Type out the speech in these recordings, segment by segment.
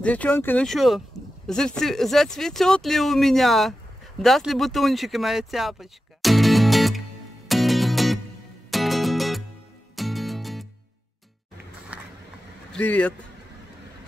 Девчонки, ну что, зацветет ли у меня, даст ли бутончики моя тяпочка? Привет.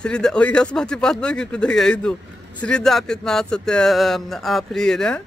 Среда... Ой, я смотрю под ноги, куда я иду. Среда, 15 эм, апреля.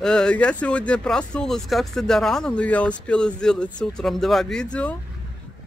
Э, я сегодня проснулась как всегда рано, но я успела сделать утром два видео.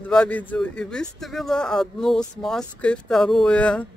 Два видео и выставила. Одно с маской, второе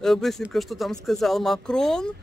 быстренько, что там сказал Макрон.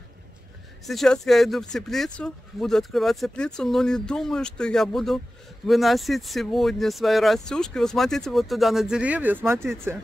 Сейчас я иду в теплицу, буду открывать теплицу, но не думаю, что я буду выносить сегодня свои растюшки. Вы смотрите вот туда на деревья, смотрите.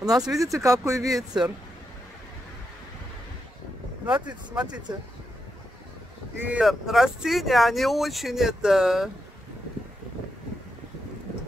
У нас, видите, какой ветер. Смотрите, смотрите. И растения, они очень это...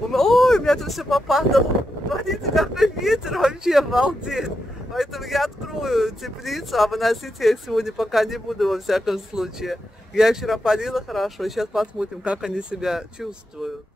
Ой, у меня тут все попадало. Смотрите, какой ветер вообще, обалдеть. Поэтому я открою теплицу, а выносить я их сегодня пока не буду, во всяком случае. Я их вчера полила хорошо, сейчас посмотрим, как они себя чувствуют.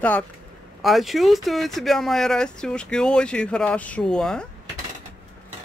Так, а чувствую тебя, мои растюшки, очень хорошо.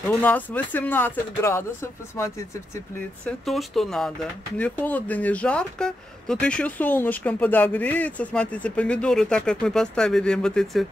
У нас 18 градусов, посмотрите, в теплице. То, что надо. Не холодно, не жарко. Тут еще солнышком подогреется. Смотрите, помидоры, так как мы поставили им вот эти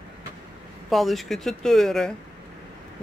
палочкой тютуэры,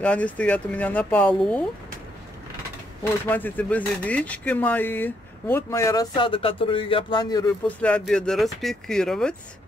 они стоят у меня на полу. Вот, смотрите, базилички мои. Вот моя рассада, которую я планирую после обеда распекировать.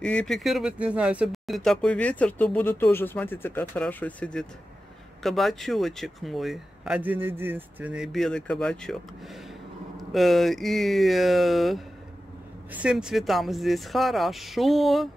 И пикировать, не знаю, если будет такой ветер, то буду тоже, смотрите, как хорошо сидит. Кабачочек мой, один-единственный, белый кабачок. Э, и э, всем цветам здесь хорошо.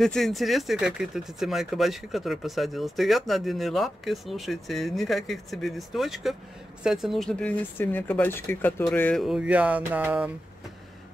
Эти интересные какие-то эти мои кабачки, которые посадила. Стоят на длинной лапке, слушайте, никаких тебе листочков. Кстати, нужно принести мне кабачки, которые я на,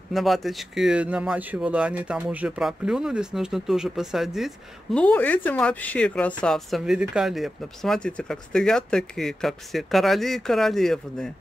на ваточке намачивала, они там уже проклюнулись, нужно тоже посадить. Ну, этим вообще красавцам великолепно. Посмотрите, как стоят такие, как все, короли и королевны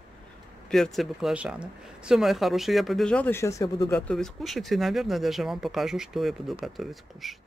перцы и баклажаны. Все, мои хорошие, я побежала, сейчас я буду готовить кушать, и, наверное, даже вам покажу, что я буду готовить кушать.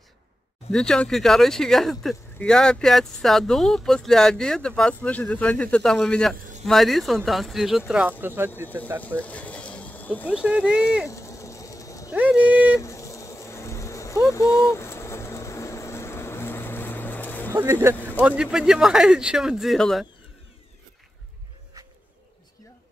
Девчонки, короче, я, я опять в саду после обеда, послушайте, смотрите, там у меня Марис, он там стрижет травку, смотрите, такой. Ку-ку, Шери! Шери! Ку-ку! Он, он не понимает, в чем дело.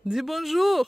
Dis bonjour.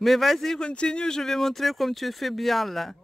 Mais vas-y, continue, je vais montrer comme tu fais bien là.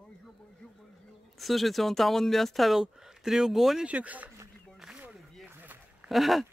Слушайте, он там, он мне оставил треугольничек.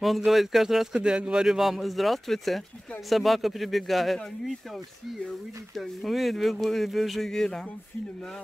Он говорит, каждый раз, когда я говорю вам здравствуйте, собака прибегает.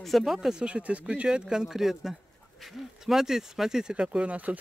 Собака, слушайте, скучает конкретно. Смотрите, смотрите, какой у нас тут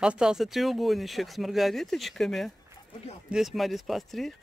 остался треугольничек с маргариточками. Здесь Марис постриг.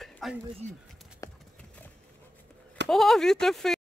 О, vite fait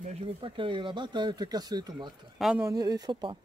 Mais je veux pas qu'elle là-bas te casse les tomates. А, ну, не, faut pas.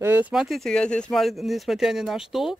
Э, смотрите, я здесь, несмотря ни на что,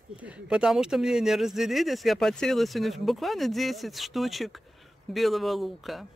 потому что мнения разделились, я потеяла сегодня буквально 10 штучек белого лука.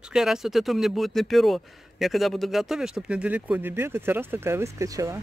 Пускай раз вот это у меня будет на перо, я когда буду готовить, чтобы недалеко не бегать, раз такая выскочила.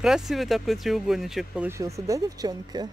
Красивый такой треугольничек получился, да, девчонки?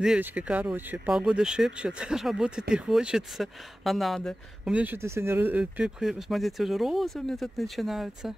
Девочки, короче, погода шепчет, работать не хочется, а надо. У меня что-то сегодня, э, пик, смотрите, уже розы у меня тут начинаются.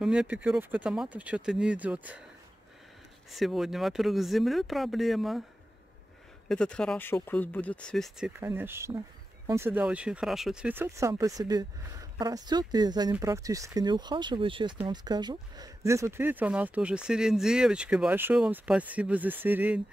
У меня пикировка томатов что-то не идет сегодня. Во-первых, с землей проблема. Этот хорошо куст будет цвести, конечно. Он всегда очень хорошо цветет, сам по себе растет, и за ним практически не ухаживаю, честно вам скажу. Здесь вот видите, у нас тоже сирень, девочки, большое вам спасибо за сирень.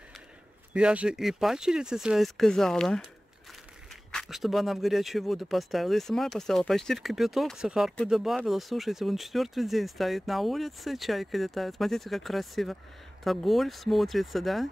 Я же и пачерице своей сказала, чтобы она в горячую воду поставила. И сама я поставила почти в кипяток, сахарку добавила. Слушайте, он четвертый день стоит на улице, чайка летает. Смотрите, как красиво. Так гольф смотрится, да?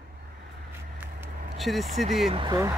Через сиреньку.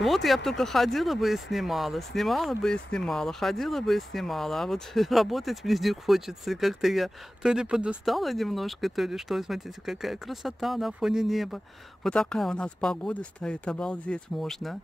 Вот я бы только ходила бы и снимала, снимала бы и снимала, ходила бы и снимала. А вот работать мне не хочется. Как-то я то ли подустала немножко, то ли что. Смотрите, какая красота на фоне неба. Вот такая у нас погода стоит, обалдеть можно.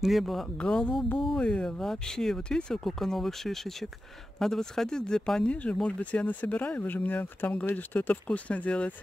Небо голубое вообще. Вот видите, сколько новых шишечек? Надо вот сходить где пониже. Может быть, я насобираю. Вы же мне там говорили, что это вкусно делать.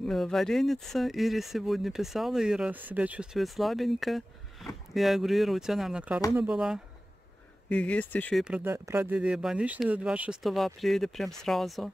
Э, вареница. Ире сегодня писала. Ира себя чувствует слабенько. Я говорю, Ира, у тебя, наверное, корона была. И есть еще и продлили больничный до 26 апреля, прям сразу.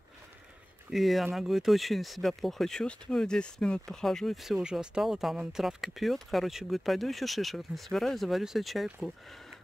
И она говорит, очень себя плохо чувствую, 10 минут похожу, и все уже остало. Там она травки пьет. Короче, говорит, пойду еще шишек собираю, заварю себе чайку.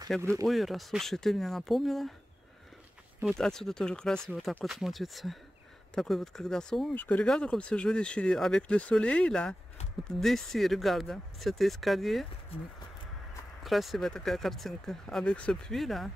Я говорю, ой, раз, слушай, ты меня напомнила. Вот отсюда тоже красиво вот так вот смотрится. Такой вот, когда солнышко. Regarde comme c'est joli chez avec le soleil là. Вот d'ici, regarde. C'est escalier. Красивая такая картинка. Avec ce puits là.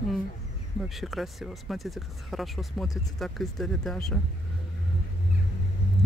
Mm. Вообще красиво. Смотрите, как хорошо смотрится так издали даже.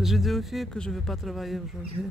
Je dis aux filles que je vais pas travailler aujourd'hui.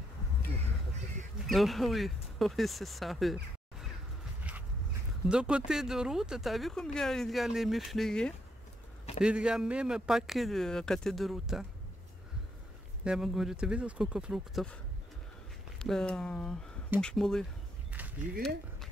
Oui, oui, c'est ça, oui. De côté de route, t'as vu comme il y a, il y a les mufliers Un paquet de côté de route. Я ему говорю, ты видел, сколько фруктов? Э, мушмулы.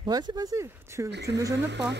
Vas-y, tu, tu ne gênes pas.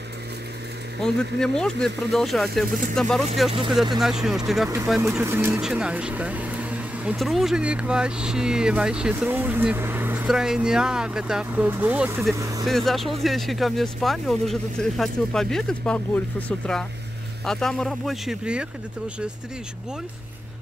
Он говорит, мне можно продолжать? Я говорю, так наоборот, я жду, когда ты начнешь. Никак не пойму, что ты не начинаешь-то. Он труженик вообще, вообще труженик, стройняга такой, господи. Ты зашел девочки ко мне в спальню, он уже тут хотел побегать по гольфу с утра. А там рабочие приехали, ты уже стричь гольф.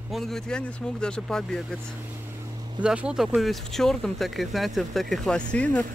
Он говорит, я не смог даже побегать. Зашел такой весь в черном, таких, знаете, в таких лосинах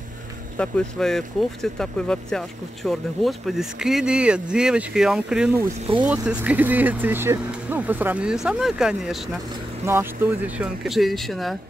такой своей кофте, такой в обтяжку в черный. Господи, скелет, девочка, я вам клянусь, просто скелетище. Ну, по сравнению со мной, конечно. Ну а что, девчонки, женщина?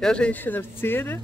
Я женщина в теле.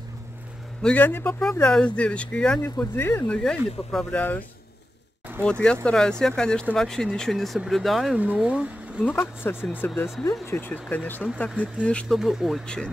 Но я не поправляюсь, девочки. Я не худею, но я и не поправляюсь. Вот, я стараюсь. Я, конечно, вообще ничего не соблюдаю, но... Ну, как-то совсем не соблюдаю. Соблюдаю чуть-чуть, конечно, но так не, не чтобы очень.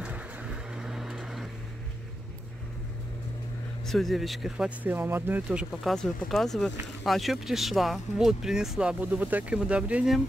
Все, девочки, хватит, я вам одно и то же показываю, показываю. А, что пришла? Вот, принесла. Буду вот таким удобрением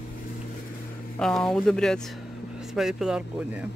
а, удобрять свои пеларгонии.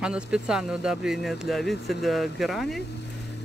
Оно специальное удобрение для, видите, для гераний,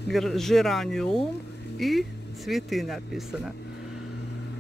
гераниум и цветы написано.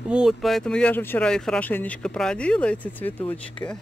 Вот, поэтому я же вчера их хорошенечко пролила, эти цветочки.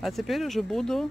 А теперь уже буду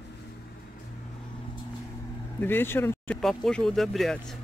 вечером чуть попозже удобрять.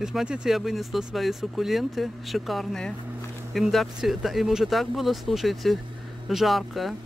И смотрите, я вынесла свои суккуленты шикарные. Им, так, им уже так было, слушайте, жарко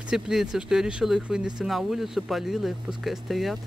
в теплице, что я решила их вынести на улицу, полила их, пускай стоят.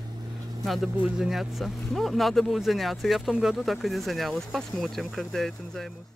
Надо будет заняться. Ну, надо будет заняться. Я в том году так и не занялась. Посмотрим, когда я этим займусь.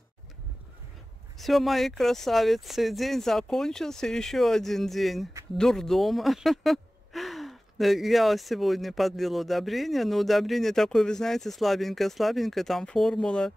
Все, мои красавицы, день закончился, еще один день дурдома. Я сегодня подлила удобрение, но удобрение такое, вы знаете, слабенькое-слабенькое, там формула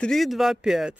3-2-5.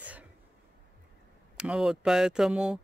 Вот, поэтому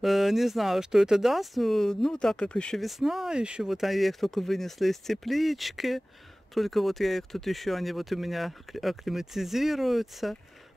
э, не знаю, что это даст, ну, ну, так как еще весна, еще вот а я их только вынесла из теплички, только вот я их тут еще, они вот у меня акклиматизируются,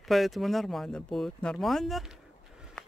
поэтому нормально будет, нормально.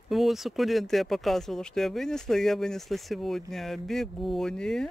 Вот суккуленты я показывала, что я вынесла. Я вынесла сегодня бегонии.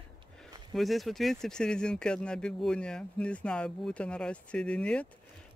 Вот здесь вот видите в серединке одна бегония. Не знаю, будет она расти или нет.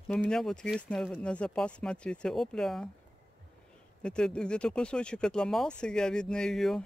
Но у меня вот есть на, на запас, смотрите, опля. Это где-то кусочек отломался, я, видно, ее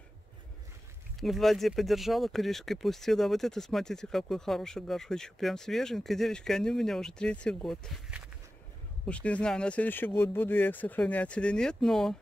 в воде подержала, крышкой пустила. А вот это, смотрите, какой хороший горшочек. Прям свеженький. Девочки, они у меня уже третий год. Уж не знаю, на следующий год буду я их сохранять или нет, но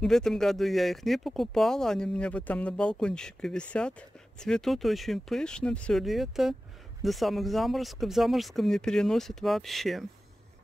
в этом году я их не покупала. Они у меня вот там на балкончике висят. Цветут очень пышно все лето, до самых заморозков. Заморозков не переносят вообще.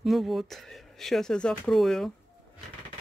Ну вот, сейчас я закрою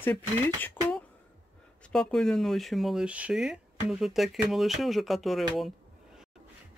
тепличку. Спокойной ночи, малыши. Ну тут такие малыши уже, которые вон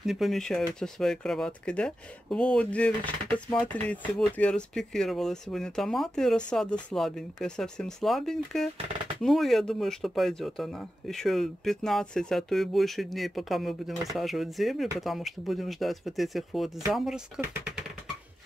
не помещаются своей кроватке, да? Вот, девочки, посмотрите, вот я распекировала сегодня томаты, рассада слабенькая, совсем слабенькая. Ну, я думаю, что пойдет она. Еще 15, а то и больше дней, пока мы будем высаживать землю, потому что будем ждать вот этих вот заморозков,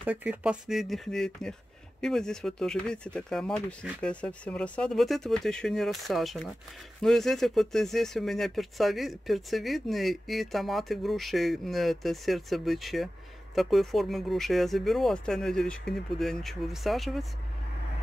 таких последних летних. И вот здесь вот тоже, видите, такая малюсенькая совсем рассада. Вот это вот еще не рассажено. Но из этих вот здесь у меня перцови, перцевидные и томаты груши, это сердце бычье. Такой формы груши я заберу, а остальное, девочки, не буду я ничего высаживать.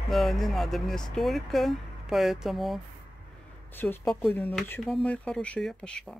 Не надо мне столько, поэтому все, спокойной ночи вам, мои хорошие, я пошла.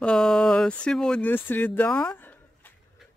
А, сегодня среда,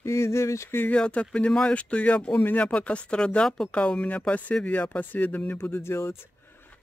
и, девочки, я так понимаю, что я, у меня пока страда, пока у меня посев, я по не буду делать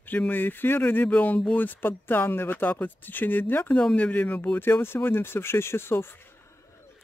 прямые эфиры, либо он будет спонтанный вот так вот в течение дня, когда у меня время будет. Я вот сегодня все в 6 часов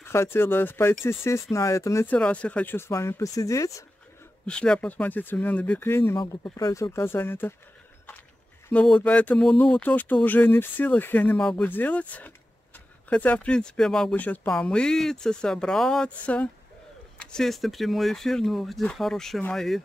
хотела пойти сесть на это, на террасе хочу с вами посидеть. Шляпа, смотрите, у меня на бекре, не могу поправить, рука занята. Ну вот, поэтому, ну, то, что уже не в силах, я не могу делать. Хотя, в принципе, я могу сейчас помыться, собраться, сесть на прямой эфир. Ну, где хорошие мои.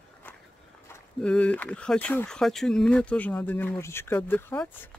Э, хочу, хочу, мне тоже надо немножечко отдыхать.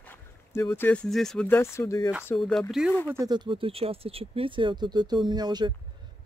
И вот я здесь вот до сюда я все удобрила, вот этот вот участочек, видите, вот это, это у меня уже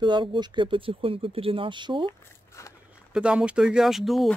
пеларгошка я потихоньку переношу, потому что я жду,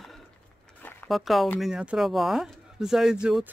пока у меня трава зайдет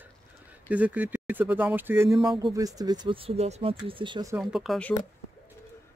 и закрепиться, потому что я не могу выставить вот сюда. Смотрите, сейчас я вам покажу.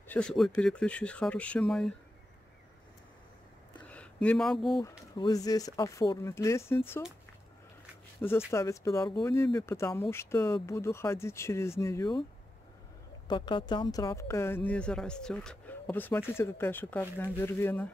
Сейчас, ой, переключусь, хорошие мои. Не могу вот здесь оформить лестницу, заставить пеларгониями, потому что буду ходить через нее, пока там травка не зарастет. А посмотрите, какая шикарная вервена.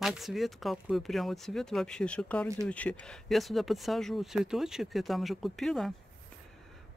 А цвет какой, прям вот цвет вообще шикарнючий. Я сюда подсажу цветочек, я там уже купила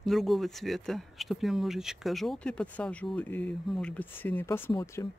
другого цвета, чтобы немножечко желтый подсажу и, может быть, синий. Посмотрим.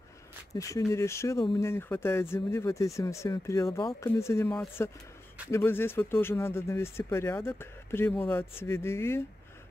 Еще не решила, у меня не хватает земли вот этими всеми переловалками заниматься. И вот здесь вот тоже надо навести порядок. Примула отцвели.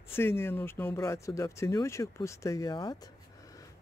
Цинии нужно убрать сюда в тенечек, пусть стоят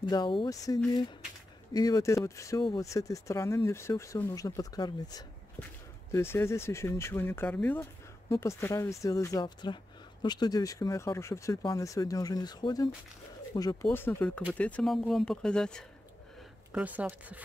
до осени. И вот это вот все, вот с этой стороны мне все-все нужно подкормить. То есть я здесь еще ничего не кормила, но постараюсь сделать завтра. Ну что, девочки мои хорошие, в тюльпаны сегодня уже не сходим. Уже поздно, только вот эти могу вам показать. Красавцев.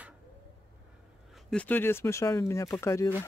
История с мышами меня покорила.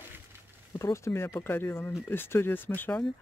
Ну, просто меня покорила. История с мышами.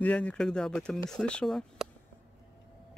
Я никогда об этом не слышала.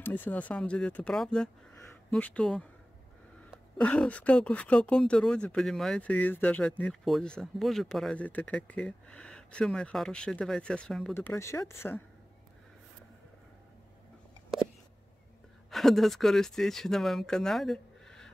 Если на самом деле это правда. Ну что, в каком-то роде, понимаете, есть даже от них польза. Боже, паразиты какие. Все, мои хорошие, давайте я с вами буду прощаться. До скорой встречи на моем канале,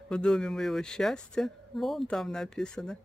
в доме моего счастья. Вон там написано.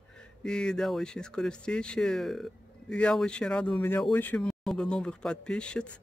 И до очень скорой встречи. Я очень рада, у меня очень много новых подписчиц.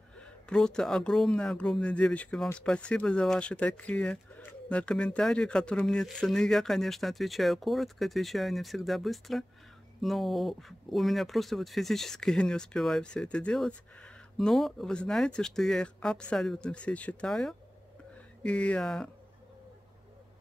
Просто огромное-огромное, девочки, вам спасибо за ваши такие на комментарии, которым нет цены. Я, конечно, отвечаю коротко, отвечаю не всегда быстро, но у меня просто вот физически я не успеваю все это делать. Но вы знаете, что я их абсолютно все читаю, и а,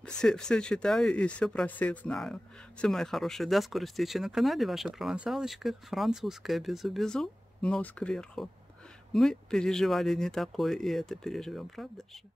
все, все читаю и все про всех знаю. Все, мои хорошие, до скорой встречи на канале. Ваша провансалочка, французская безу-безу, нос кверху. Мы переживали не такое, и это переживем, правда же?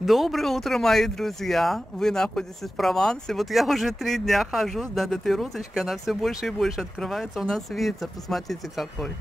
Доброе утро, мои друзья! Вы находитесь в Провансе. Вот я уже три дня хожу над этой руточкой, она все больше и больше открывается. У нас ветер, посмотрите какой.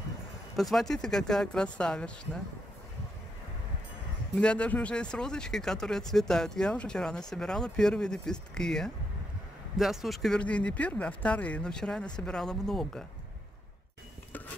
Посмотрите, какая красавичная. У меня даже уже есть розочки, которые отцветают. Я уже вчера насобирала первые лепестки. Да, сушка, вернее, не первые, а вторые. Но вчера я насобирала много.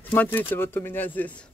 Смотрите, вот у меня здесь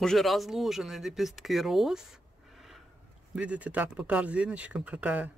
уже разложены лепестки роз. Видите, так по корзиночкам какая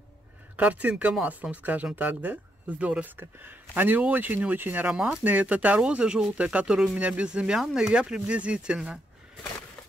картинка маслом, скажем так, да? Здоровско. Они очень-очень ароматные. Это та роза желтая, которая у меня безымянная. Я приблизительно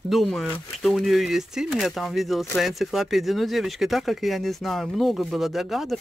думаю, что у нее есть имя. Я там видела в своей энциклопедии. Но, девочки, так как я не знаю, много было догадок.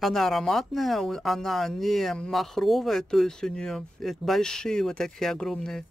Она ароматная, она не махровая, то есть у нее большие вот такие огромные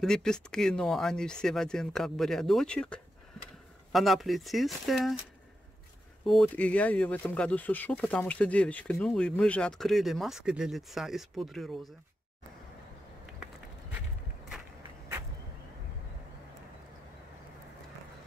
лепестки, но они все в один как бы рядочек. Она плетистая. Вот, и я ее в этом году сушу, потому что, девочки, ну, и мы же открыли маски для лица из пудры розы.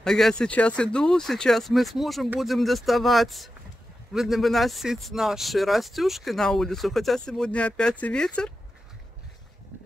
А я сейчас иду, сейчас мы с мужем будем доставать вы- выносить наши растюшки на улицу. Хотя сегодня опять и ветер.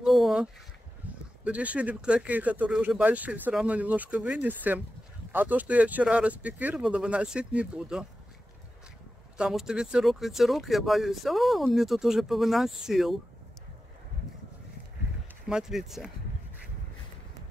Но решили такие, которые уже большие, все равно немножко вынесем. А то, что я вчера распекировала, выносить не буду. Потому что ветерок, ветерок, я боюсь, а он мне тут уже повыносил. Смотрите.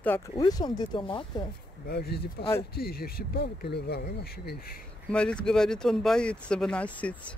Так, où sont des tomates? Bah, je les ai pas Ah. sortis, je sais pas que le vin, hein, ma chérie. Марис говорит, он боится выносить.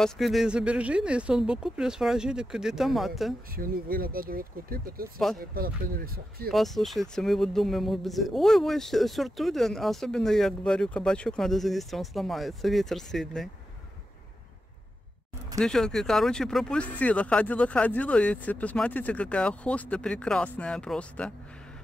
Parce que les aubergines, ils sont beaucoup plus fragiles que des tomates. euh, si on ouvrait là-bas de l'autre côté, peut-être Pas- serait pas la peine de les sortir. Послушайте, мы вот думаем, может быть, за- ой, ой, сюртуден, особенно я говорю, кабачок надо занести, он сломается, ветер сильный. Девчонки, короче, пропустила, ходила, ходила, и те- посмотрите, какая хоста прекрасная просто.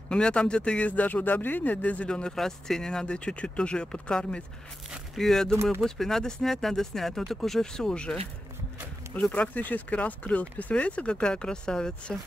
У меня там где-то есть даже удобрение для зеленых растений, надо чуть-чуть тоже ее подкормить. И я думаю, господи, надо снять, надо снять, ну так уже все уже. Уже практически раскрылась. Представляете, какая красавица?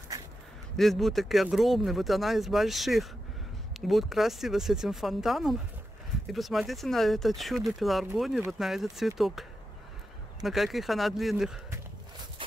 Здесь будут такие огромные, вот она из больших. Будет красиво с этим фонтаном. И посмотрите на это чудо пеларгонии, вот на этот цветок. На каких она длинных.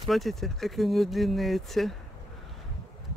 Смотрите, какие у нее длинные эти.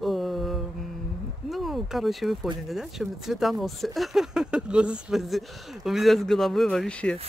Эм, Ну, короче, вы поняли, да, чем цветоносы. Господи, у меня с головы вообще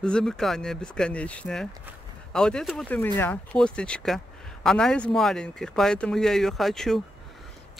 замыкание бесконечное. А вот это вот у меня хосточка, она из маленьких, поэтому я ее хочу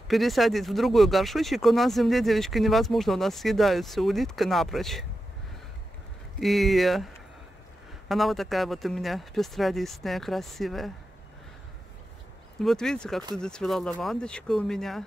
пересадить в другой горшочек. У нас в земле, девочка, невозможно, у нас съедаются улитка напрочь. И она вот такая вот у меня пестролистная, красивая. Вот видите, как тут зацвела лавандочка у меня.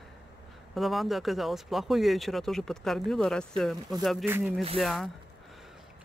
Лаванда оказалась плохой, я ее вчера тоже подкормила раз э, удобрениями для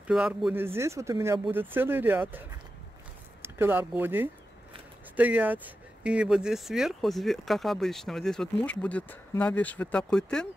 пеларгонии. Здесь вот у меня будет целый ряд пеларгоний стоять. И вот здесь сверху, как обычно, вот здесь вот муж будет навешивать такой тент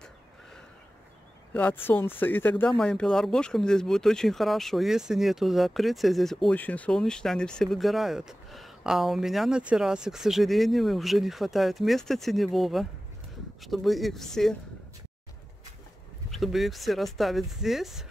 от солнца, и тогда моим пеларгошкам здесь будет очень хорошо. Если нету закрытия, здесь очень солнечно, они все выгорают. А у меня на террасе, к сожалению, уже не хватает места теневого, чтобы их все, чтобы их все расставить здесь.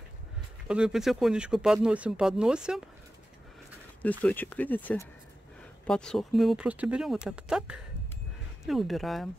Вот мы потихонечку подносим, подносим. Листочек, видите? подсох. Мы его просто берем вот так, так и убираем.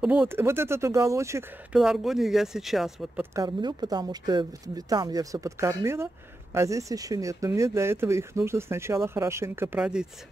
Вот, вот этот уголочек пеларгонии я сейчас вот подкормлю, потому что там я все подкормила, а здесь еще нет. Но мне для этого их нужно сначала хорошенько пролить.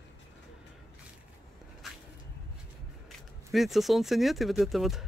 Видите, солнца нет, и вот это вот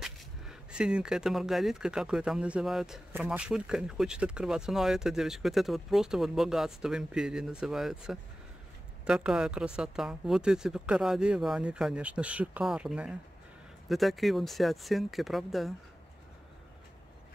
синенькая эта маргаритка, как ее там называют, ромашулька, не хочет открываться. Ну а эта девочка, вот это вот просто вот богатство империи называется. Такая красота. Вот эти королевы, они, конечно, шикарные. Да такие вон все оттенки, правда?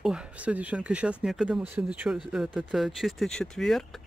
Ой, все, девчонки, сейчас некогда. Мы сегодня чё- этот, э, чистый четверг.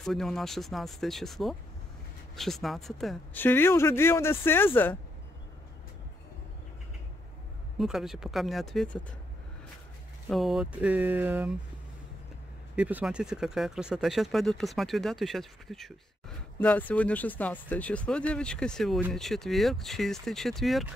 Сегодня у нас 16 число. 16 Шири, уже две у нас сеза. Ну, короче, пока мне ответят. Вот. И, и посмотрите, какая красота. Сейчас пойду посмотрю дату, сейчас включусь. Да, сегодня 16 число, девочка. Сегодня четверг, чистый четверг.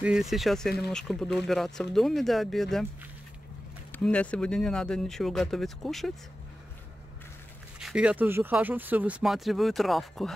И сейчас я немножко буду убираться в доме до обеда. Меня сегодня не надо ничего готовить кушать. И я тоже хожу, все высматриваю травку.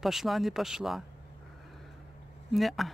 Пошла, не пошла. не -а.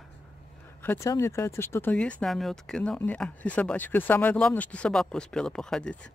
Хотя, мне кажется, что-то есть наметки, но не -а. И собачка. И самое главное, что собака успела походить.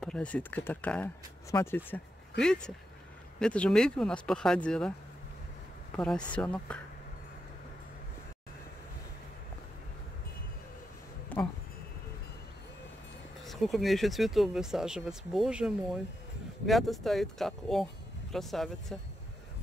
Паразитка такая. Смотрите. Видите? Это же Мэгги у нас походила. Поросенок. Сколько мне еще цветов высаживать. Боже мой. Мята стоит как. О, красавица.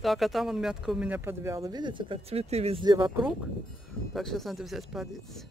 Так, а там вон мятка у меня подвяла. Видите, как цветы везде вокруг. Так, сейчас надо взять полить.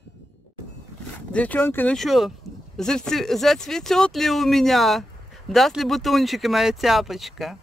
Девчонки, ну что, зацветет ли у меня? Даст ли бутончики моя тяпочка?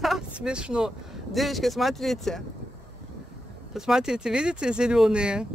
Ха, смешно. Девочки, смотрите. Посмотрите, видите зеленые?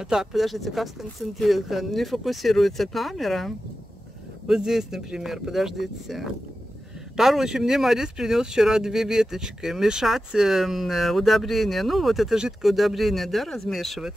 Вот так, подождите, как сконцентрироваться? Не фокусируется камера. Вот здесь, например, подождите. Короче, мне Марис принес вчера две веточки. Мешать э, удобрение. Ну, вот это жидкое удобрение, да, размешивать.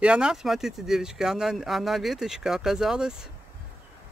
И она, смотрите, девочки, она, она веточка оказалась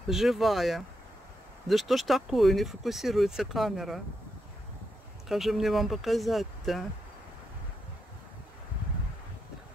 живая. Да что ж такое, не фокусируется камера. Как же мне вам показать-то?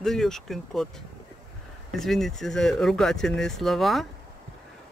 Да ёшкин кот. Извините за ругательные слова.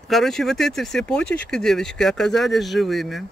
Короче, вот эти все почечки, девочки, оказались живыми.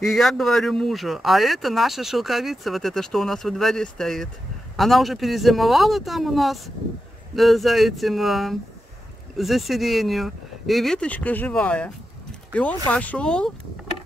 И я говорю мужу, а это наша шелковица, вот это, что у нас во дворе стоит. Она уже перезимовала там у нас э, за этим, э, за сиренью. И веточка живая. И он пошел,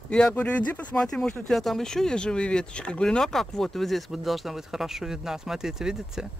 и я говорю, иди посмотри, может у тебя там еще есть живые веточки. Говорю, ну а как, вот, вот здесь вот должна быть хорошо видна, смотрите, видите?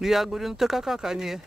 Я говорю, ну так а как они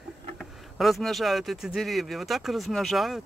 размножают эти деревья? Вот так и размножают.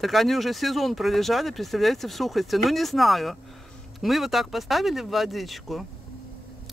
Так они уже сезон пролежали, представляете, в сухости. Ну не знаю. Мы вот так поставили в водичку.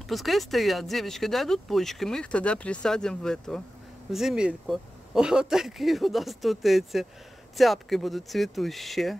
Пускай стоят, девочки дойдут почки, мы их тогда присадим в эту, в земельку. Вот такие у нас тут эти тяпки будут цветущие.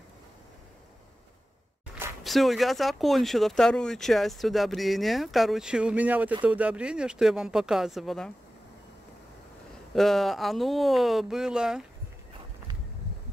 Все, я закончила вторую часть удобрения. Короче, у меня вот это удобрение, что я вам показывала, оно было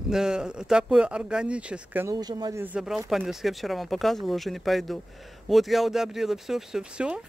э, такое органическое. Ну, уже Марис забрал, понес. Я вчера вам показывала, уже не пойду. Вот я удобрила все, все, все.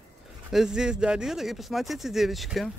Здесь долила. И посмотрите, девочки,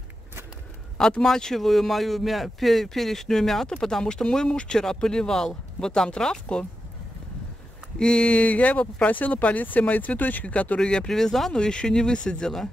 отмачиваю мою мя перечную мяту, потому что мой муж вчера поливал вот там травку. И я его попросила полить все мои цветочки, которые я привезла, но еще не высадила.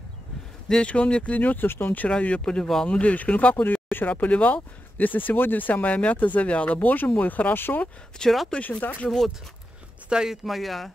Девочка, он мне клянется, что он вчера ее поливал. Ну, девочка, ну как он ее вчера поливал, если сегодня вся моя мята завяла? Боже мой, хорошо. Вчера точно так же вот стоит моя,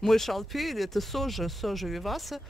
мой шалфей, или это сожа, сожа виваса.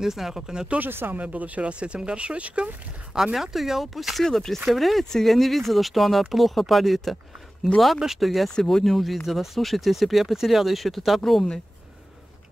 Не знаю, как она. То же самое было вчера с этим горшочком. А мяту я упустила, представляете? Я не видела, что она плохо полита. Благо, что я сегодня увидела. Слушайте, если бы я потеряла еще этот огромный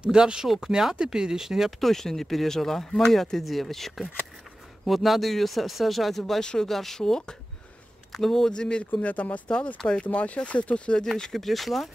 горшок мяты перечной, я бы точно не пережила. Моя ты девочка. Вот надо ее сажать в большой горшок. Вот, земелька у меня там осталась, поэтому... А сейчас я тут сюда, девочка, пришла.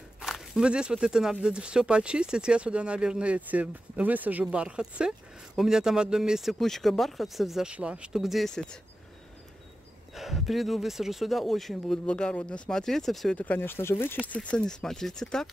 Вот здесь вот это надо все почистить. Я сюда, наверное, эти высажу бархатцы. У меня там в одном месте кучка бархатцев зашла, штук 10 приду, высажу сюда, очень будет благородно смотреться. Все это, конечно же, вычистится, не смотрите так.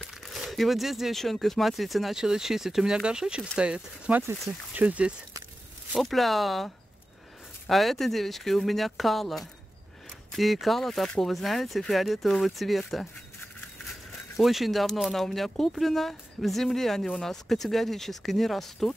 И вот здесь девчонка, смотрите, начала чистить. У меня горшочек стоит. Смотрите, что здесь. Опля! А это, девочки, у меня кала. И кала такого, знаете, фиолетового цвета. Очень давно она у меня куплена. В земле они у нас категорически не растут.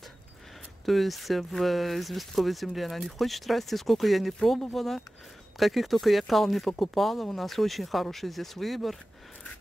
То есть в известковой земле она не хочет расти. Сколько я не пробовала. Каких только я кал не покупала, у нас очень хороший здесь выбор.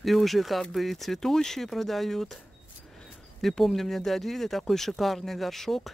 И уже как бы и цветущие продают. И помню, мне дарили такой шикарный горшок.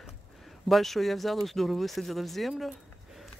Большой я взяла, здорово высадила в землю.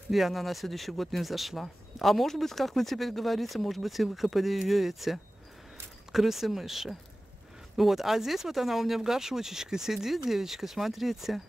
И она на следующий год не взошла. А может быть, как вы теперь говорите, может быть, и выкопали ее эти крысы-мыши. Вот, а здесь вот она у меня в горшочечке сидит, девочка, смотрите.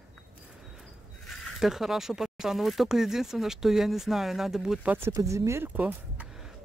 Как хорошо пошла. Но вот только единственное, что я не знаю, надо будет подсыпать земельку.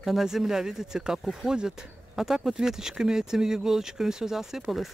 Она земля, видите, как уходит. А так вот веточками, этими иголочками все засыпалось.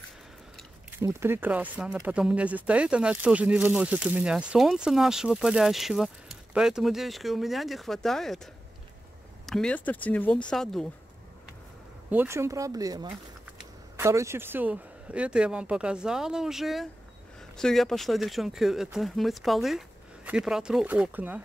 Вот прекрасно. Она потом у меня здесь стоит, она тоже не выносит у меня солнца нашего палящего. Поэтому, девочки, у меня не хватает места в теневом саду. Вот в чем проблема. Короче, все это я вам показала уже. Все, я пошла, девчонки, это мыть полы и протру окна.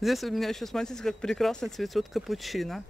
Здесь у меня еще, смотрите, как прекрасно цветет капучино.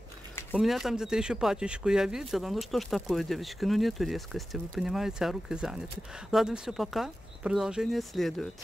У меня там где-то еще пачечку я видела. Ну что ж такое, девочки, ну нету резкости, вы понимаете, а руки заняты. Ладно, все, пока. Продолжение следует.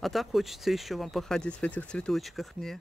А так хочется еще вам походить в этих цветочках мне.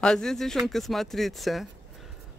А здесь, девчонки, смотрите.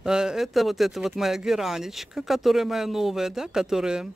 Э, это вот эта вот моя геранечка, которая моя новая, да, которая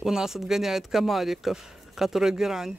у нас отгоняет комариков, которая герань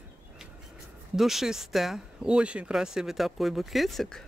душистая. Очень красивый такой букетик.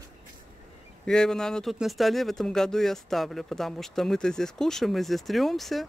Я его, наверное, тут на столе в этом году и оставлю, потому что мы-то здесь кушаем, мы здесь тремся.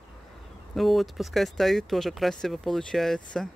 Вот, пускай стоит, тоже красиво получается.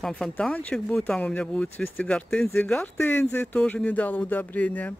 Там фонтанчик будет, там у меня будут цвести гортензии. Гортензии тоже не дала удобрения.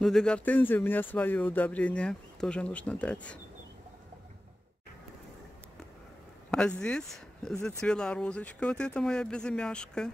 Но для гортензии у меня свое удобрение тоже нужно дать. А здесь зацвела розочка, вот эта моя безымяшка.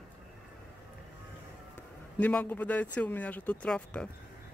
Не могу подойти, у меня же тут травка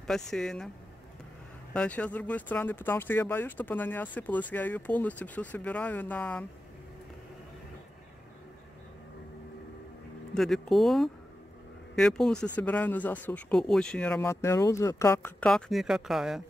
посеяна. А сейчас с другой стороны, потому что я боюсь, чтобы она не осыпалась. Я ее полностью все собираю на далеко. Я ее полностью собираю на засушку. Очень ароматная роза, как, как никакая.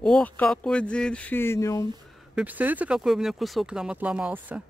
Ох, какой дельфиниум! Вы представляете, какой у меня кусок там отломался?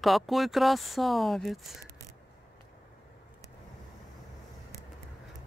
Какой красавец!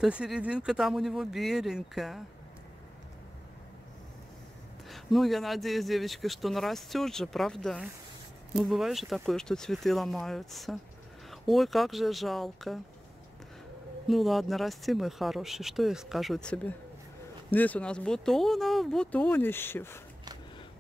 Да серединка там у него беленькая. Ну, я надеюсь, девочки, что нарастет же, правда? Ну, бывает же такое, что цветы ломаются. Ой, как же жалко. Ну ладно, расти, мой хороший, что я скажу тебе? Здесь у нас бутонов, бутонищев.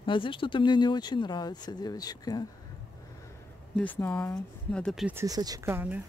Здесь что-то мне не очень нравится, девочки. Не знаю, надо прийти с очками.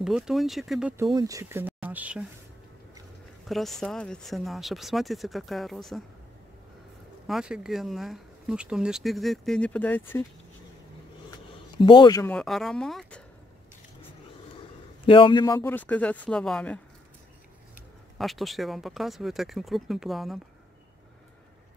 Бутончики, бутончики наши. Красавицы наши. Посмотрите, какая роза. Офигенная. Ну что, мне ж нигде к ней не подойти. Боже мой, аромат. Я вам не могу рассказать словами. А что ж я вам показываю таким крупным планом.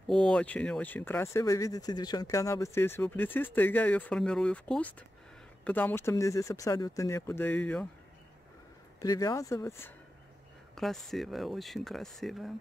Очень-очень красиво. Видите, девчонки, она быстрее всего плетистая. Я ее формирую в куст, потому что мне здесь абсолютно некуда ее привязывать. Красивая, очень красивая.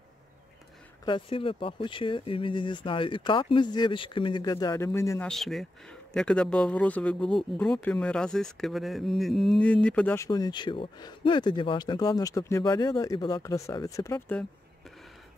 Красивая, пахучая, имени не знаю. И как мы с девочками не гадали, мы не нашли. Я когда была в розовой группе, мы разыскивали, не, не, подошло ничего. Но это не важно. Главное, чтобы не болела и была красавицей, правда?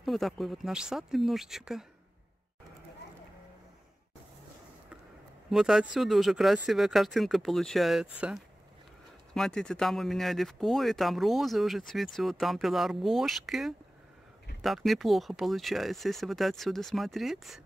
Вот такой вот наш сад немножечко. Вот отсюда уже красивая картинка получается. Смотрите, там у меня левко, и там розы уже цветет, там пеларгошки. Так неплохо получается, если вот отсюда смотреть.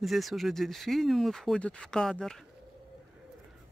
Здесь уже дельфиниумы входят в кадр.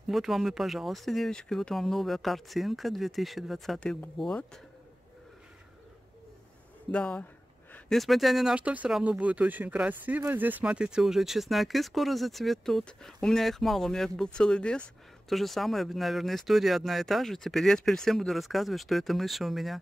Вот вам и, пожалуйста, девочки, вот вам новая картинка, 2020 год. Да, Несмотря ни на что, все равно будет очень красиво. Здесь, смотрите, уже чесноки скоро зацветут. У меня их мало, у меня их был целый лес. То же самое, наверное, история одна и та же. Теперь я теперь всем буду рассказывать, что это мыши у меня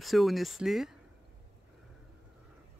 все унесли.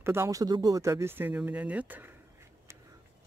Потому что другого-то объяснения у меня нет.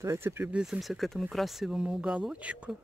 Давайте приблизимся к этому красивому уголочку.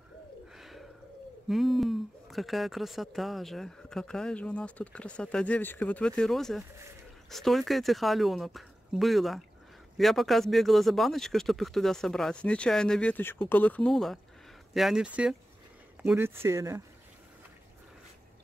М-м, какая красота же. Какая же у нас тут красота. Девочки, вот в этой розе столько этих аленок было. Я пока сбегала за баночкой, чтобы их туда собрать. Нечаянно веточку колыхнула, и они все улетели.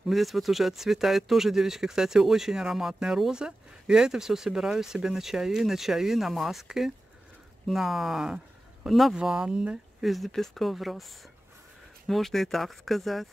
Здесь вот уже отцветает тоже, девочки, кстати, очень ароматная роза. Я это все собираю себе на чаи, на чаи, на маски, на, на ванны из лепестков роз. Можно и так сказать.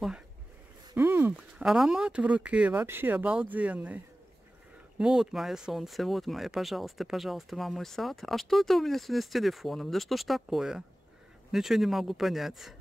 Ой. М-м, аромат в руке вообще обалденный. Вот мое солнце, вот мое, пожалуйста, пожалуйста, вам мой сад. А что это у меня сегодня с телефоном? Да что ж такое? Ничего не могу понять.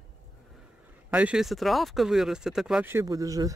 А еще если травка вырастет, так вообще будет же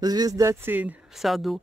звезда тень в саду.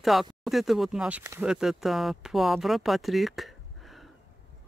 Так, вот это вот наш этот а, павра, Патрик.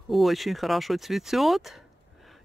Очень хорошо цветет.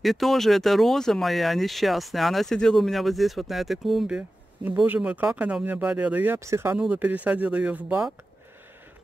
И тоже эта роза моя несчастная, она сидела у меня вот здесь вот на этой клумбе. Боже мой, как она у меня болела. Я психанула, пересадила ее в бак.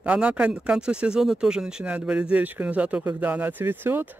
Она к концу сезона тоже начинает болеть девочка, но зато когда она цветет,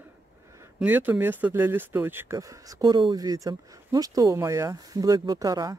Нету места для листочков. Скоро увидим. Ну что, моя Блэк Бакара,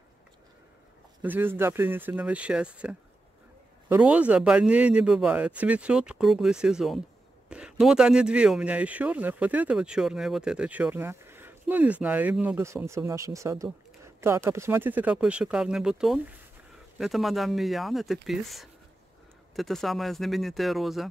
звезда пленительного счастья. Роза больнее не бывает. Цветет круглый сезон. Ну вот они две у меня из черных. Вот это вот черная, вот это черная. Ну не знаю, и много солнца в нашем саду. Так, а посмотрите, какой шикарный бутон. Это мадам Миян, это пис. Вот это самая знаменитая роза.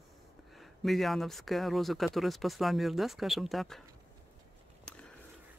Мияновская роза, которая спасла мир, да, скажем так.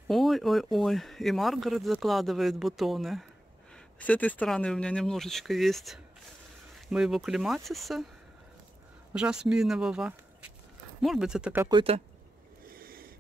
Ой-ой-ой, и Маргарет закладывает бутоны. С этой стороны у меня немножечко есть моего клематиса жасминового. Может быть, это какой-то...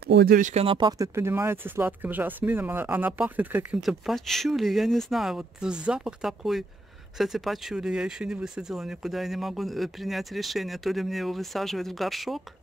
Ой, девочка, она пахнет, понимаете, сладким жасмином. Она, она пахнет каким-то пачули, я не знаю, вот запах такой кстати, пачули я еще не высадила никуда. Я не могу э, принять решение, то ли мне его высаживать в горшок,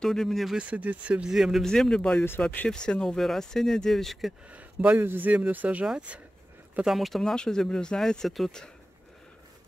то ли мне высадить в землю. В землю боюсь вообще все новые растения, девочки. Боюсь в землю сажать, потому что в нашу землю, знаете, тут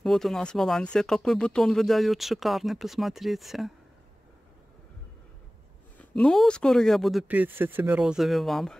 Вот у нас Валансия, какой бутон выдает шикарный, посмотрите. Ну, скоро я буду петь с этими розами вам.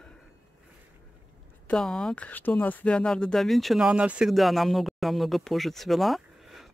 Так, что у нас Леонардо да Винчи, но она всегда намного-намного позже цвела.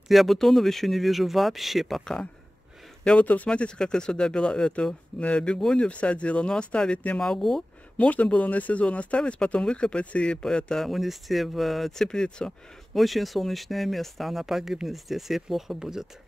Я бутонов еще не вижу вообще пока. Я вот, смотрите, как я сюда бела, эту э, бегонию всадила, но оставить не могу. Можно было на сезон оставить, потом выкопать и это, унести в теплицу. Очень солнечное место, она погибнет здесь, ей плохо будет.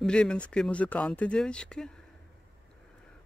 Бременские музыканты, девочки.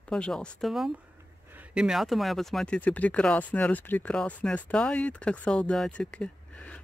Пожалуйста, вам. И мята моя, посмотрите, прекрасная, распрекрасная, стоит, как солдатики.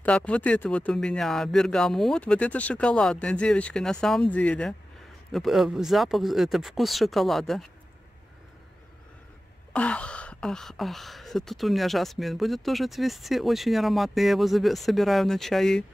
Так, вот это вот у меня бергамот, вот это шоколадная, девочка, на самом деле – Э, запах, это вкус шоколада. Ах, ах, ах. Тут у меня жасмин будет тоже цвести, очень ароматный. Я его собираю на чаи.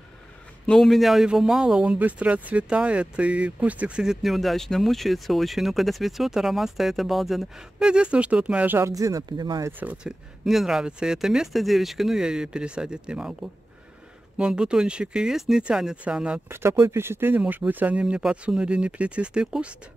Но у меня его мало, он быстро отцветает, и кустик сидит неудачно, мучается очень. Но когда цветет, аромат стоит обалденно. Ну, единственное, что вот моя жардина, понимаете, вот мне нравится это место девочки, но я ее пересадить не могу. Вон бутончики есть, не тянется она. Такое впечатление, может быть, они мне подсунули не плетистый куст,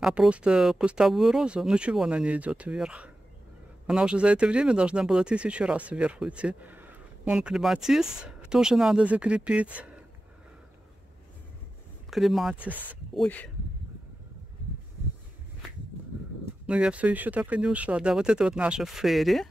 а просто кустовую розу. Ну чего она не идет вверх? Она уже за это время должна была тысячу раз вверх уйти. Вон клематис тоже надо закрепить. Клематис. Ой. Но я все еще так и не ушла. Да, вот это вот наша ферри.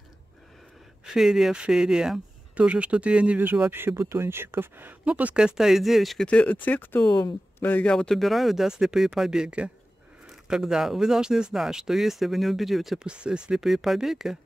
Ферия, ферия тоже что-то я не вижу вообще бутончиков. Ну, пускай стоит девочки, те, те кто, э, я вот убираю, да, слепые побеги. Когда вы должны знать, что если вы не уберете слепые побеги,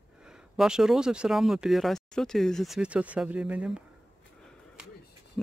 ваша роза все равно перерастет и зацветет со временем.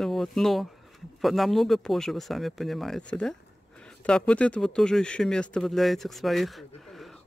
Вот, но намного позже, вы сами понимаете, да? Так, вот это вот тоже еще место вот для этих своих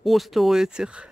осто этих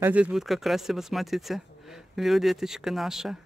А здесь будет как красиво, смотрите, виолеточка наша,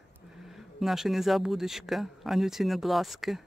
наша незабудочка, Анютина глазки.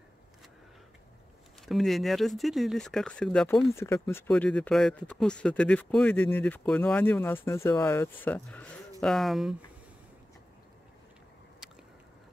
Мнения разделились, как всегда. Помните, как мы спорили про этот вкус, это левко или не левко? Ну, они у нас называются эм,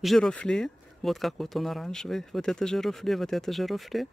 жирофли, вот как вот он оранжевый, вот это жирофли, вот это жирофли.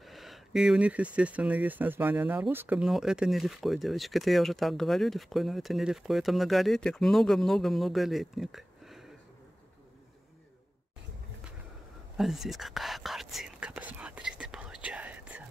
И у них, естественно, есть название на русском, но это не левкой, девочки. Это я уже так говорю, левкой, но это не левкой. Это многолетник, много-много-многолетник. А здесь какая картинка, посмотрите, получается.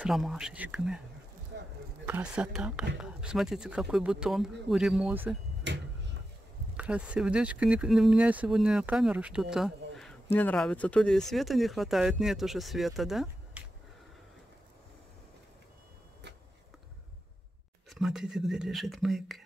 С ромашечками. Красота какая. Посмотрите, какой бутон у ремозы. Красиво. Девочки, не, у меня сегодня камера что-то не нравится. То ли света не хватает, нет уже света, да? Смотрите, где лежит Мэгги.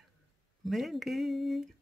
Мэгги!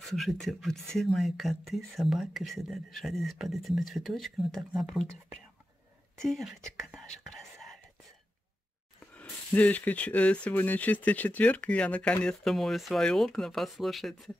Слушайте, вот все мои коты, собаки всегда лежали здесь под этими цветочками, так напротив прямо. Девочка наша красавица. Девочка, э, сегодня чистый четверг, я наконец-то мою свои окна, послушайте.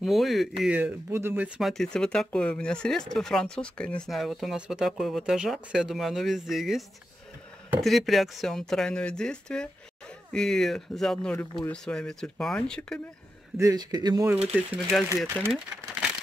Мою и буду мыть, смотрите, вот такое у меня средство французское, не знаю, вот у нас вот такой вот ажакс, я думаю, оно везде есть. Триплексион, тройное действие. И заодно любую своими тюльпанчиками, девочки, и мою вот этими газетами,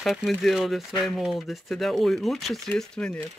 как мы делали в своей молодости, да, ой, лучше средства нет.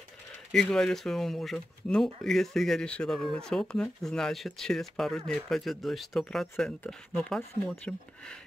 И говорю своему мужу, ну, если я решила вымыть окна, значит, через пару дней пойдет дождь, сто процентов. Ну, посмотрим.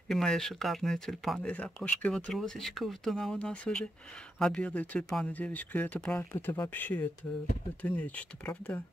И мои шикарные тюльпаны из окошка. И вот розочка, вот она у нас уже. А белые тюльпаны, девочки, это правда, это вообще, это, это нечто, правда?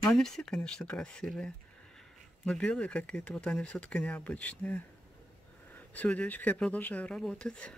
Но они все, конечно, красивые. Но белые какие-то, вот они все-таки необычные. Все, девочки, я продолжаю работать.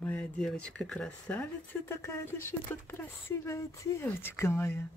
Моя девочка красавица такая лежит, вот красивая девочка моя.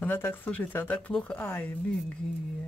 Она так, слушайте, она так плохо... Ай, Миги.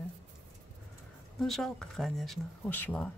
Ну, жалко, конечно, ушла.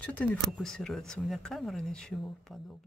Что-то не фокусируется. У меня камера, ничего подобного.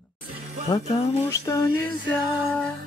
Потому что нельзя.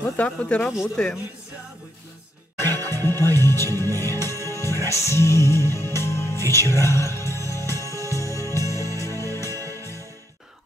Вот так вот и работаем. Как упоительны в России вечера.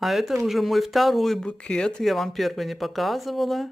А это уже мой второй букет. Я вам первый не показывала.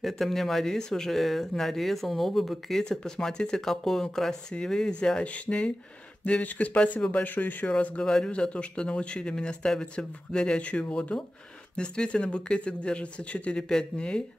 Это мне Марис уже нарезал новый букетик. Посмотрите, какой он красивый, изящный. Девочки, спасибо большое еще раз говорю за то, что научили меня ставить в горячую воду. Действительно, букетик держится 4-5 дней.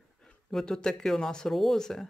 Вот тут такие у нас розы.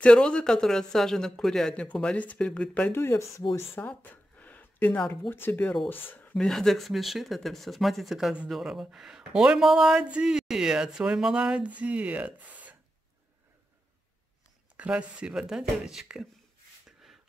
Те розы, которые отсажены к курятнику, Марис теперь говорит, пойду я в свой сад и нарву тебе роз. Меня так смешит это все. Смотрите, как здорово. Ой, молодец, ой, молодец. Красиво, да, девочки?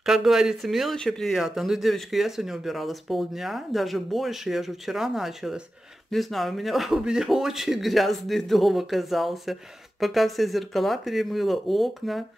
Как говорится, мелочи приятно. Ну, девочка, я сегодня убирала с полдня, даже больше. Я же вчера началась. Не знаю, у меня, у меня очень грязный дом оказался. Пока все зеркала перемыла, окна,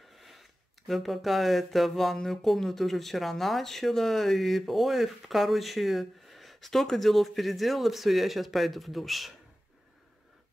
пока это ванную комнату уже вчера начала. И, ой, короче, столько делов переделала, все, я сейчас пойду в душ.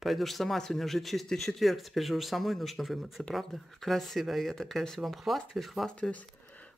Пойду ж сама, сегодня уже чистый четверг, теперь же уже самой нужно вымыться, правда? Красивая я такая, все вам хвастаюсь, хвастаюсь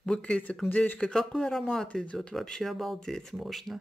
букетиком. Девочка, какой аромат идет, вообще обалдеть можно.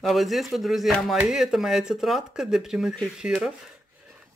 А вот здесь вот, друзья мои, это моя тетрадка для прямых эфиров.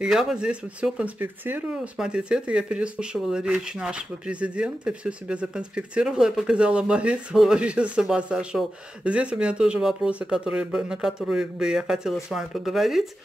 И я вот здесь вот все конспектирую. Смотрите, это я переслушивала речь нашего президента, все себе законспектировала, я показала Марису, вообще с ума сошел. Здесь у меня тоже вопросы, которые, на которые бы я хотела с вами поговорить.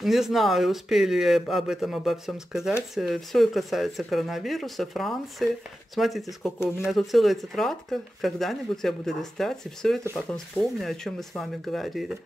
Не знаю, успели об этом, обо всем сказать. Все касается коронавируса, Франции. Смотрите, сколько у меня тут целая тетрадка. Когда-нибудь я буду листать, и все это потом вспомню, о чем мы с вами говорили.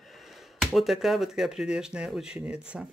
Вот такая вот я прилежная ученица.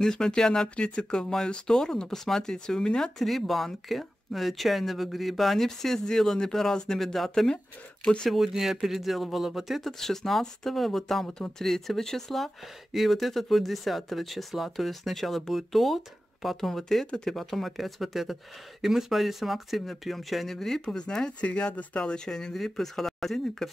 Несмотря на критику в мою сторону, посмотрите, у меня три банки Э, чайного гриба. Они все сделаны по разными датами. Вот сегодня я переделывала вот этот 16 вот там вот, вот 3 числа, и вот этот вот 10 числа. То есть сначала будет тот, потом вот этот, и потом опять вот этот. И мы с Марисом активно пьем чайный гриб. Вы знаете, я достала чайный гриб из холодильника в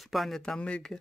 спальне там Мэгги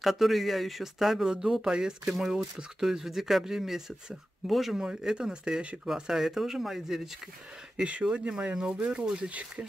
который я еще ставила до поездки в мой отпуск, то есть в декабре месяце. Боже мой, это настоящий квас. А это уже мои девочки. Еще одни мои новые розочки.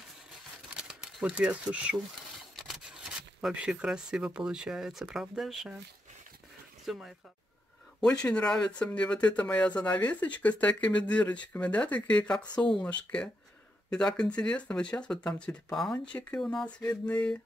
Вот я сушу. Вообще красиво получается, правда же? Все, мои Очень нравится мне вот эта моя занавесочка с такими дырочками, да, такие как солнышки. И так интересно, вот сейчас вот там тюльпанчики у нас видны.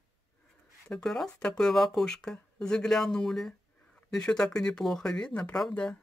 Такой раз, такое в окошко заглянули. Еще так и неплохо видно, правда?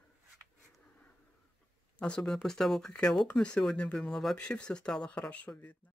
Особенно после того, как я окна сегодня вымыла, вообще все стало хорошо видно.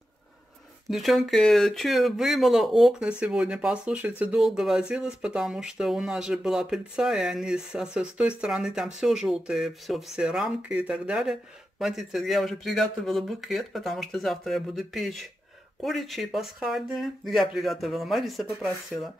Девчонки, че вымыла окна сегодня, послушайте, долго возилась, потому что у нас же была пыльца, и они с, с той стороны там все желтые, все, все рамки и так далее. Смотрите, я уже приготовила букет, потому что завтра я буду печь куричи пасхальные. Я приготовила, Мариса попросила.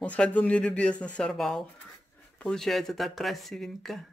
Он сходил, мне любезно сорвал. Получается так красивенько.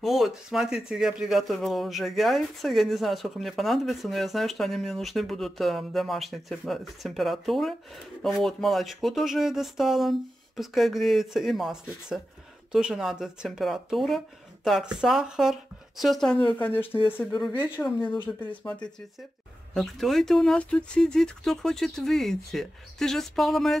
Вот, смотрите, я приготовила уже яйца. Я не знаю, сколько мне понадобится, но я знаю, что они мне нужны будут э, домашней температуры. Вот, молочко тоже я достала, пускай греется, и маслице. Тоже надо температура. Так, сахар. Все остальное, конечно, я соберу вечером. Мне нужно пересмотреть рецепт. А кто это у нас тут сидит, кто хочет выйти? Ты же спала, моя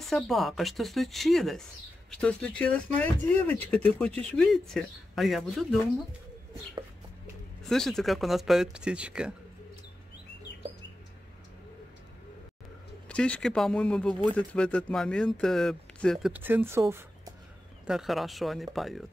собака. Что случилось? Что случилось, моя девочка? Ты хочешь выйти? А я буду дома. Слышите, как у нас поет птичка? Птички, по-моему, выводят в этот момент э, птенцов. Так хорошо они поют.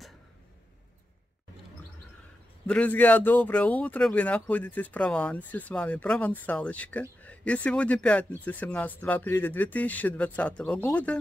Друзья, доброе утро! Вы находитесь в Провансе, с вами Провансалочка. И сегодня пятница, 17 апреля 2020 года.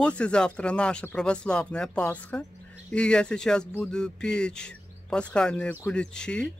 Послезавтра наша православная Пасха. И я сейчас буду печь пасхальные куличи.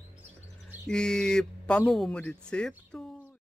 И по новому рецепту.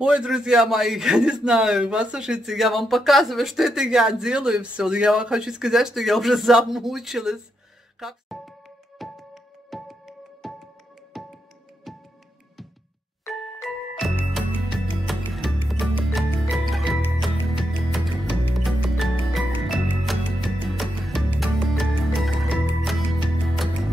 Ой, друзья мои, я не знаю, послушайте, я вам показываю, что это я делаю все. Я вам хочу сказать, что я уже замучилась. Как...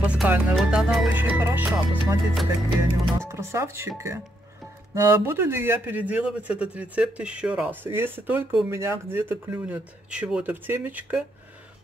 пасхальная. Вот она очень хороша. Посмотрите, какие они у нас красавчики. А Буду ли я переделывать этот рецепт еще раз? Если только у меня где-то клюнет чего-то в темечко,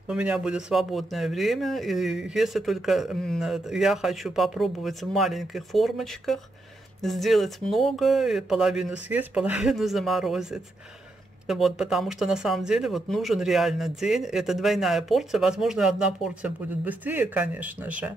у меня будет свободное время, и если только я хочу попробовать в маленьких формочках, сделать много, половину съесть, половину заморозить. Вот, потому что на самом деле вот нужен реально день. Это двойная порция. Возможно, одна порция будет быстрее, конечно же.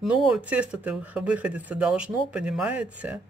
Но тесто-то выходиться должно, понимаете?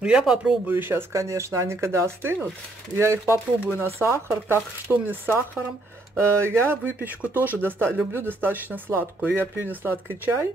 Я попробую сейчас, конечно, они когда остынут, я их попробую на сахар. Так, что мне с сахаром? Э, я выпечку тоже доста люблю достаточно сладкую. Я пью не сладкий чай.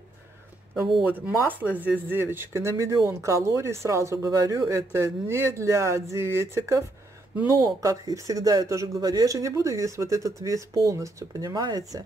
Вот, масло здесь, девочки, на миллион калорий, сразу говорю, это не для диетиков, но, как и всегда я тоже говорю, я же не буду есть вот этот весь полностью, понимаете?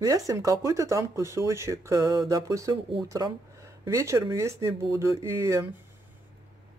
Я съем какой-то там кусочек, э, допустим, утром, вечером есть не буду, и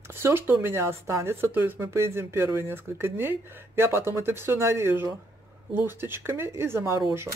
все, что у меня останется, то есть мы поедим первые несколько дней, я потом это все нарежу лусточками и заморожу.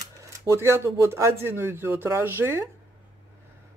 Вот я думаю, вот один уйдет рожи,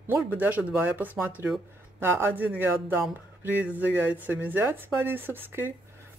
может быть даже два, я посмотрю. А один я отдам, приедет за яйцами зять Марисовский,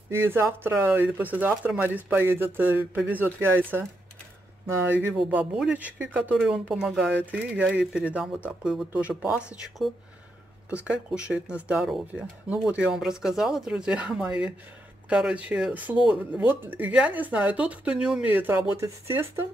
и завтра или послезавтра Марис поедет, э, повезет яйца на его бабулечке, которой он помогает, и я ей передам вот такую вот тоже пасочку пускай кушает на здоровье. Ну вот я вам рассказала, друзья мои. Короче, слово, вот я не знаю, тот, кто не умеет работать с тестом,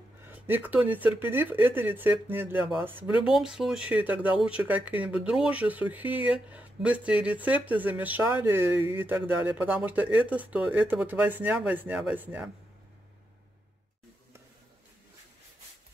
и кто не терпелив, это рецепт не для вас. В любом случае, тогда лучше какие-нибудь дрожжи, сухие, быстрые рецепты замешали и так далее. Потому что это, сто, это вот возня, возня, возня.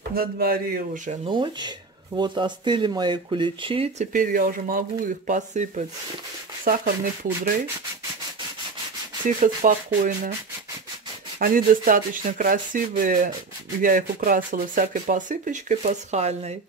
На дворе уже ночь. Вот остыли мои куличи. Теперь я уже могу их посыпать сахарной пудрой. Тихо, спокойно. Они достаточно красивые. Я их украсила всякой посыпочкой пасхальной.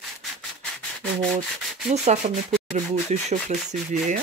Вот. Ну, сахарной пудрой будет еще красивее.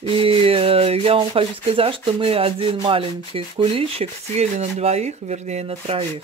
И э, я вам хочу сказать, что мы один маленький куличик съели на двоих, вернее, на троих.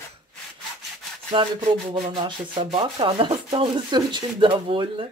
С нами пробовала наша собака, она осталась очень довольна.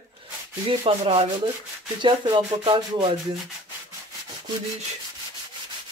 Ей понравилось. Сейчас я вам покажу один кулич,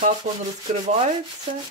как он раскрывается.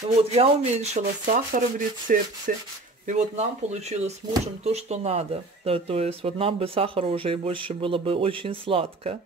Вот, я уменьшила сахар в рецепте. И вот нам получилось с мужем то, что надо. Да, то есть вот нам бы сахара уже и больше было бы очень сладко.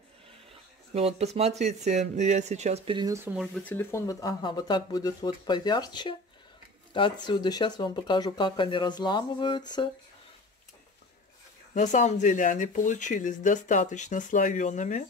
Вот, посмотрите, я сейчас перенесу, может быть, телефон. Вот, ага, вот так будет вот поярче отсюда. Сейчас вам покажу, как они разламываются. На самом деле они получились достаточно слоеными.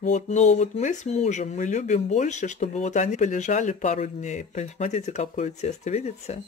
Вот, но вот мы с мужем, мы любим больше, чтобы вот они полежали пару дней. Посмотрите, какое тесто, видите?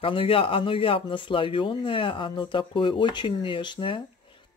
Оно, я, оно явно слоеное, оно такое очень нежное,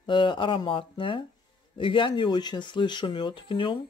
э, ароматное. Я не очень слышу мед в нем.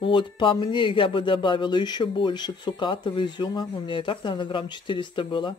Вот, по мне я бы добавила еще больше цукатов, изюма. У меня и так, наверное, грамм 400 было.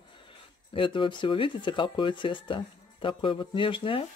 Этого всего, видите, какое тесто? Такое вот нежное.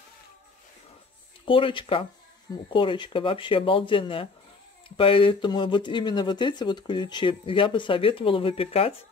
Корочка, корочка вообще обалденная. Поэтому вот именно вот эти вот ключи я бы советовала выпекать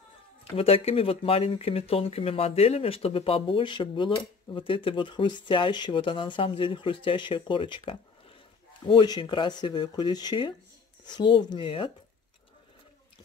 вот такими вот маленькими тонкими моделями, чтобы побольше было вот этой вот хрустящей, вот она на самом деле хрустящая корочка. Очень красивые куличи слов нет.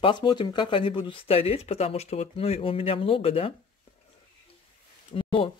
Посмотрим, как они будут стареть, потому что вот ну, у меня много, да. Но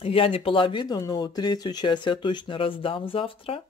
я не половину, но третью часть я точно раздам завтра.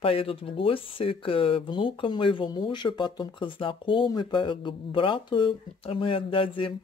Поедут в гости к внукам моего мужа, потом к знакомым, к брату мы отдадим.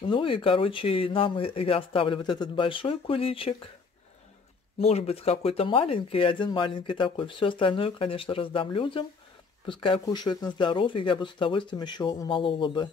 Ну и, короче, нам я оставлю вот этот большой куличик. Может быть, какой-то маленький, один маленький такой. Все остальное, конечно, раздам людям. Пускай кушают на здоровье, я бы с удовольствием еще умолола бы.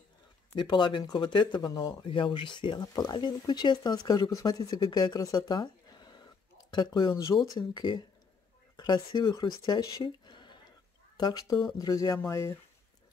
И половинку вот этого, но я уже съела половинку, честно скажу. Посмотрите, какая красота. Какой он желтенький, красивый, хрустящий. Так что, друзья мои,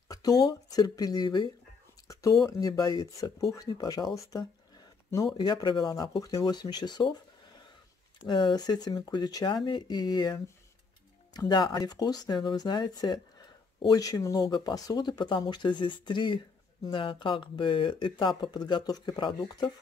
кто терпеливый, кто не боится кухни, пожалуйста. Ну, я провела на кухне 8 часов – э, с этими куличами. И да, они вкусные, но вы знаете, очень много посуды, потому что здесь три э, как бы этапа подготовки продуктов.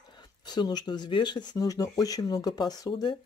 Все нужно взвешивать, нужно очень много посуды.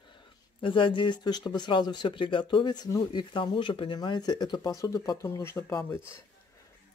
Задействую, чтобы сразу все приготовить. Ну и к тому же, понимаете, эту посуду потом нужно помыть.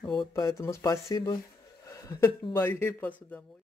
Вот, поэтому спасибо моей посудомойке.